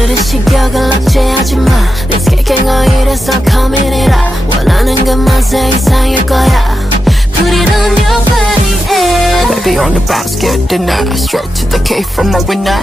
오늘의 식욕을 억제하지 마 비스케이킹어 이래서 coming이라 원하는 그 맛의 이상일 거야 Put it on your body and Baby on the bounce, get the night Straight to the cave from a winner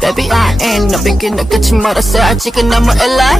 Baby I ain't no beginner 끝이 멀었어 아직은 너무 엘라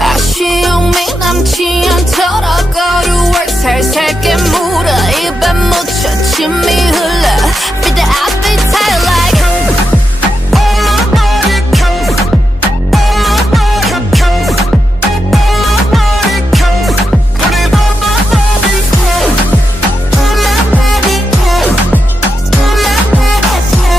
아쉬움이 남지 않도록 go to work 살살게 물어 입에 묻혀 침이 흘러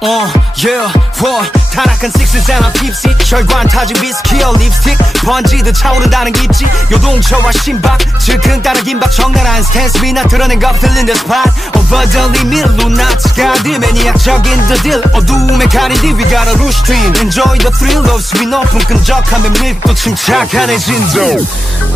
어, yeah, what 타락한 식스잖아 핍시 혈관 타진 위스키어 립스틱 번지듯 차오른다는 기지 요동쳐와 심박 질끈 따라 긴박 정갈한 스탠스 위나 드러낸 거 filling the spot Overly 밀로 나치가 매니악적인 the deal 어두움에 가린 뒤 we got a rush dream Enjoy the thrill of 스위 높은 끈적함에 밀도 침착한 의 진정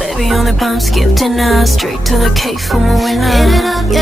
Baby on the bomb skip tonight Straight to the cave from a winner Hit it up, yeah, yeah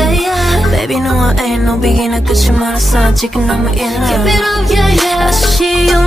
Baby, no, I ain't no beginner, cause you're my son, chicken, I'm an inner. Keep it up, yeah, yeah. I see you,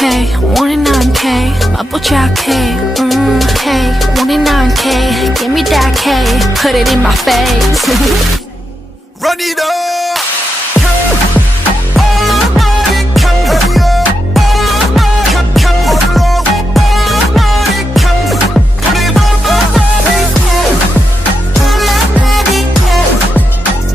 1K, 1 and 9K, 맛보자 K, mm, hey, 1 and 9K, give me that K, put it in my face. Run it up!